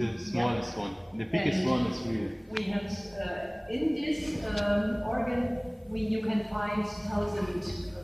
The smallest one. The biggest And- one is real. We have, uh, in this um, organ, we, you can find thousand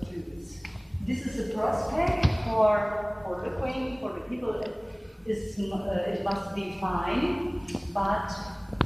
flutes. This is a prospect for, for the queen, for the people. Uh, it must be fine, but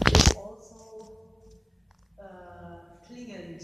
it's also äh, klingend.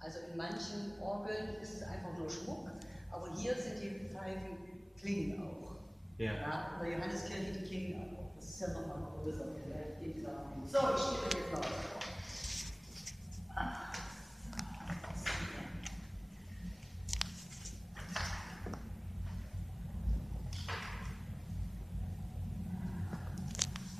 Also in manchen Orgeln ist es einfach nur Schmuck, aber hier sind die Pfeifen klingen auch. Ja. Ja, Johanneskirche die klingen auch. This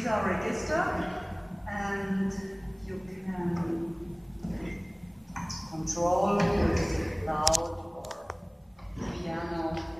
is our register and you can control with loud or piano